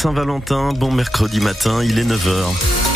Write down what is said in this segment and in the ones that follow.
Saint-Valentin. Bon mercredi matin, il est 9h.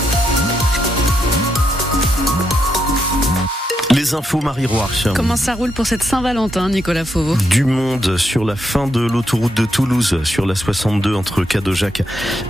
Les infos Marie Roarch. Comment ça roule pour cette Saint-Valentin, Nicolas Fauveau Du monde sur la fin de l'autoroute de Toulouse, sur la 62 entre Cadojac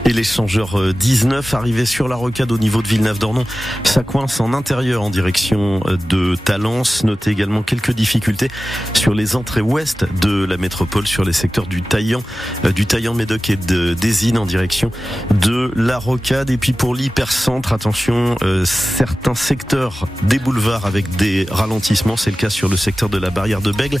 et l'échangeur 19, arrivé sur la rocade au niveau de Villeneuve-d'Ornon. Ça coince en intérieur en direction de Talence. Notez également quelques difficultés sur les entrées ouest de la métropole, sur les secteurs du Taillan, euh, du Taillan Médoc et de Désine en direction de la rocade. Et puis pour l'hypercentre, attention, euh, certains secteurs des boulevards avec des ralentissements. C'est le cas sur le secteur de la barrière de Bègle.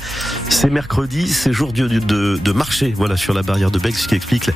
C'est mercredi, c'est jour de, marché voilà, sur la barrière de Bègle, ce qui explique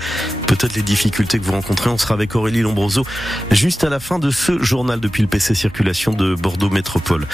peut-être les difficultés que vous rencontrez. On sera avec Aurélie Lombroso juste à la fin de ce journal depuis le PC Circulation de Bordeaux Métropole.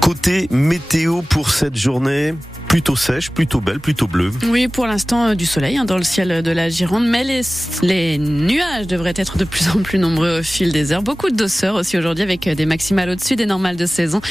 Côté météo pour cette journée, plutôt sèche, plutôt belle, plutôt bleue. Oui, pour l'instant euh, du soleil hein, dans le ciel de la Gironde, mais les, nuages devraient être de plus en plus nombreux au fil des heures. Beaucoup de douceur aussi aujourd'hui avec des maximales au-dessus des normales de saison.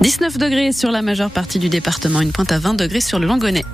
19 degrés sur la majeure partie du département, une pointe à 20 degrés sur le Langonnet.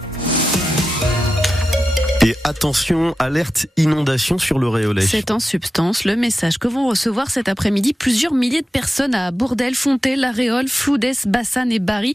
Et attention, alerte inondation sur le Réolais. C'est en substance le message que vont recevoir cet après-midi plusieurs milliers de personnes à Bourdel, Fontaine, La Réole, Floudès, Bassanne et Bari.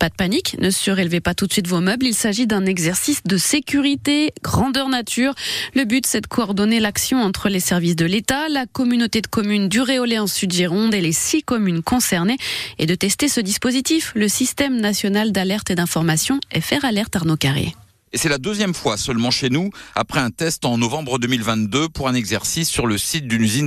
Pas de panique, ne surélevez pas tout de suite vos meubles. Il s'agit d'un exercice de sécurité, grandeur nature. Le but, c'est de coordonner l'action entre les services de l'État, la communauté de communes du Réolais en Sud-Gironde et les six communes concernées et de tester ce dispositif, le système national d'alerte et d'information FR Alerte Arnaud Carré. Et c'est la deuxième fois seulement chez nous, après un test en novembre 2022 pour un exercice sur le site d'une usine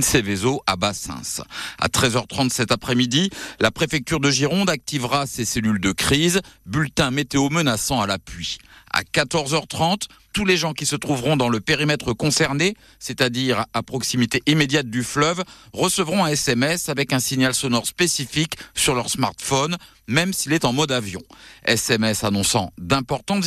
Céveso à Bassins. À 13h30 cet après-midi, la préfecture de Gironde activera ses cellules de crise, bulletin météo menaçant à l'appui. À 14h30, tous les gens qui se trouveront dans le périmètre concerné, c'est-à-dire à proximité immédiate du fleuve, recevront un SMS avec un signal sonore spécifique sur leur smartphone, même s'il est en mode avion. SMS annonçant d'importantes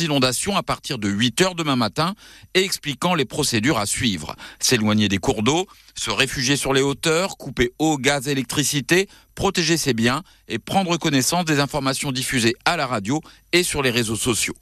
inondations à partir de 8 heures demain matin et expliquant les procédures à suivre. S'éloigner des cours d'eau, se réfugier sur les hauteurs, couper eau, gaz, électricité, protéger ses biens et prendre connaissance des informations diffusées à la radio et sur les réseaux sociaux.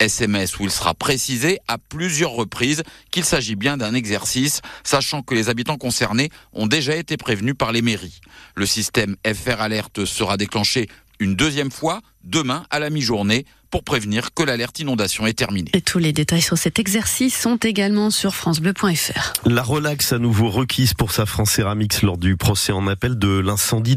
SMS où il sera précisé à plusieurs reprises qu'il s'agit bien d'un exercice, sachant que les habitants concernés ont déjà été prévenus par les mairies. Le système FR Alerte sera déclenché une deuxième fois demain à la mi-journée pour prévenir que l'alerte inondation est terminée. Et tous les détails sur cet exercice sont également sur francebleu.fr. La relaxe à nouveau requise pour sa France Céramics lors du procès en appel de l'incendie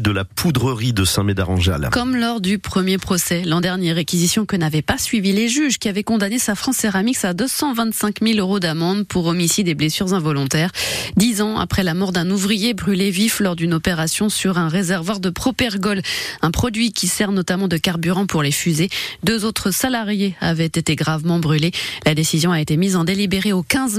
de la poudrerie de Saint-Médard-en-Jalles. Comme lors du premier procès l'an dernier, réquisition que n'avaient pas suivi les juges qui avaient condamné sa France Céramics à 225 000 euros d'amende pour homicide et blessures involontaires. Dix ans après la mort d'un ouvrier brûlé vif lors d'une opération sur un réservoir de propergol, un produit qui sert notamment de carburant pour les fusées. Deux autres salariés avaient été gravement brûlés. La décision a été mise en délibéré au 15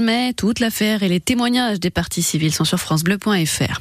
mai. Toute l'affaire et les témoignages des parties civiles sont sur francebleu.fr.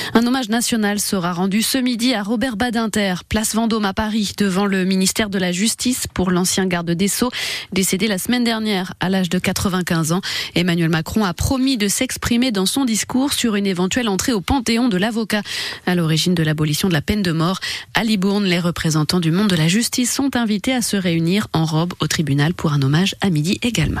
Un hommage national sera rendu ce midi à Robert Badinter, place Vendôme à Paris, devant le ministère de la Justice pour l'ancien garde des Sceaux, décédé la semaine dernière à l'âge de 95 ans. Emmanuel Macron a promis de s'exprimer dans son discours sur une éventuelle entrée au panthéon de l'avocat à l'origine de l'abolition de la peine de mort. À Libourne, les représentants du monde de la justice sont invités à se réunir en robe au tribunal pour un hommage à midi également.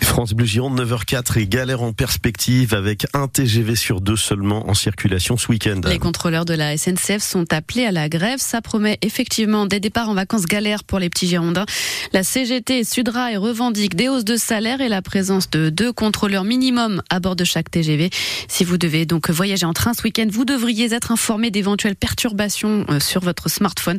France Bleu Gironde 9h04 et galère en perspective avec un TGV sur deux seulement en circulation ce week-end. Les contrôleurs de la SNCF sont appelés à la grève. Ça promet effectivement des départs en vacances galères pour les petits Girondins. La CGT Sudrail revendique des hausses de salaire et la présence de deux contrôleurs minimum à bord de chaque TGV. Si vous devez donc voyager en train ce week-end, vous devriez être informé d'éventuelles perturbations euh, sur votre smartphone.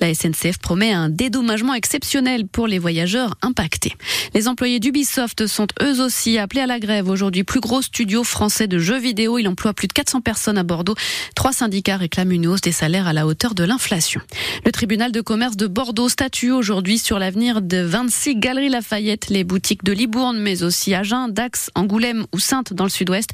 La SNCF promet un dédommagement exceptionnel pour les voyageurs impactés. Les employés d'Ubisoft sont eux aussi appelés à la grève aujourd'hui. Plus gros studio français de jeux vidéo. Il emploie plus de 400 personnes à Bordeaux. Trois syndicats réclament une hausse des salaires à la hauteur de l'inflation. Le tribunal de commerce de Bordeaux statue aujourd'hui sur l'avenir de 26 galeries Lafayette, les boutiques de Libourne, mais aussi Agen, Dax, Angoulême ou Sainte dans le sud-ouest.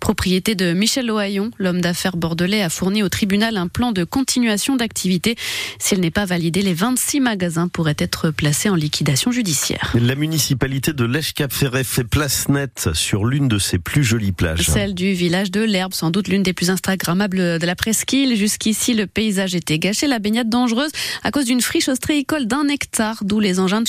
Propriété de Michel Lohaillon, l'homme d'affaires bordelais a fourni au tribunal un plan de continuation d'activité. S'il n'est pas validé, les 26 magasins pourraient être placés en liquidation judiciaire. La municipalité de Lèche-Cap-Ferret fait place nette sur l'une de ses plus jolies plages. Celle du village de l'Herbe, sans doute l'une des plus instagrammables de la presqu'île. Jusqu'ici, le paysage était gâché, la baignade dangereuse à cause d'une friche ostréicole d'un hectare, d'où les engins de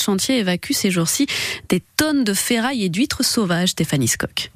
chantier évacuent ces jours-ci des tonnes de ferraille et d'huîtres sauvages, Stéphanie Scott.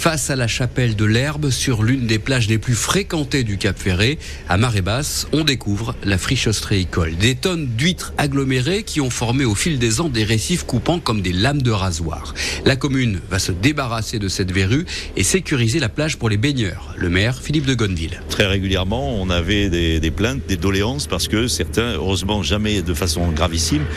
Face à la chapelle de l'Herbe sur l'une des plages les plus fréquentées du Cap Ferré. À marée basse, on découvre la friche ostréicole. Des tonnes d'huîtres agglomérées qui ont formé au fil des ans des récifs coupants comme des lames de rasoir. La commune va se débarrasser de cette verrue et sécuriser la plage pour les baigneurs. Le maire, Philippe de Gonneville. Très régulièrement, on avait des, plaintes, des doléances parce que certains, heureusement jamais de façon gravissime,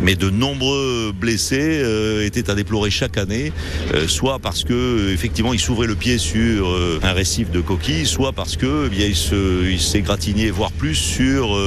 mais de nombreux blessés euh, étaient à déplorer chaque année, euh, soit parce que effectivement ils s'ouvraient le pied sur euh, un récif de coquilles, soit parce que eh bien il s'est gratigné voire plus sur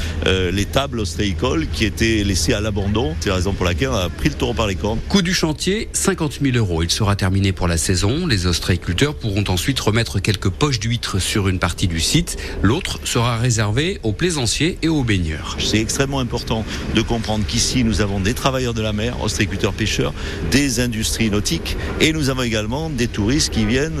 les tables ostréicoles qui étaient laissées à l'abandon. C'est la raison pour laquelle on a pris le taureau par les cornes. Coût du chantier 50 000 euros. Il sera terminé pour la saison. Les ostréiculteurs pourront ensuite remettre quelques poches d'huîtres sur une partie du site. L'autre sera réservé aux plaisanciers et aux baigneurs. C'est extrêmement important de comprendre qu'ici nous avons des travailleurs de la mer, ostréiculteurs pêcheurs, des industries nautiques et nous avons également des touristes qui viennent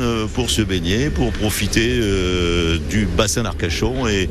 euh, pour se baigner, pour profiter euh, du bassin d'Arcachon et,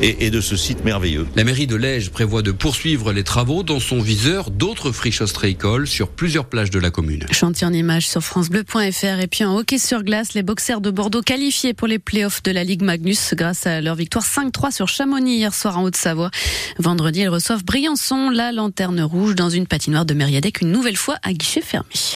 et, de ce site merveilleux. La mairie de Lège prévoit de poursuivre les travaux dans son viseur d'autres friches ostréicoles sur plusieurs plages de la commune. Chantier en image sur francebleu.fr et puis en hockey sur glace, les boxers de Bordeaux qualifiés pour les playoffs de la Ligue Magnus grâce à leur victoire 5-3 sur Chamonix hier soir en Haute-Savoie. Vendredi, ils reçoivent Briançon, la lanterne rouge dans une patinoire de Mériadec une nouvelle fois à guichet fermé.